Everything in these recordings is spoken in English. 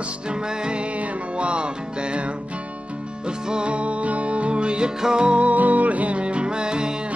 must a man walk down before you call him your man?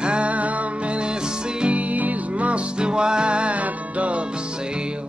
How many seas must the white dove sail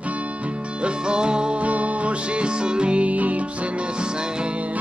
before she sleeps in the sand?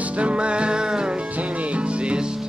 Must a mountain exist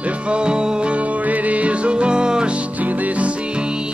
before it is washed to the sea?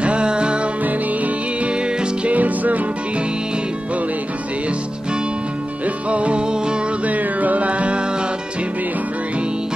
How many years can some people exist before they're allowed to be free?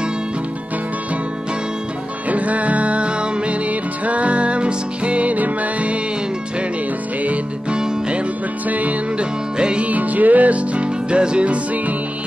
And how doesn't see?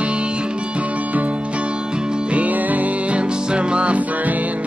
The answer, my friend,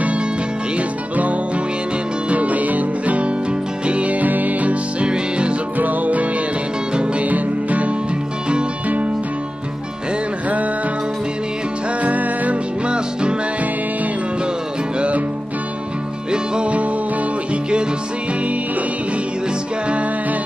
is blowing in the wind. The answer is blowing in the wind. And how many times must a man look up before he can see the sky?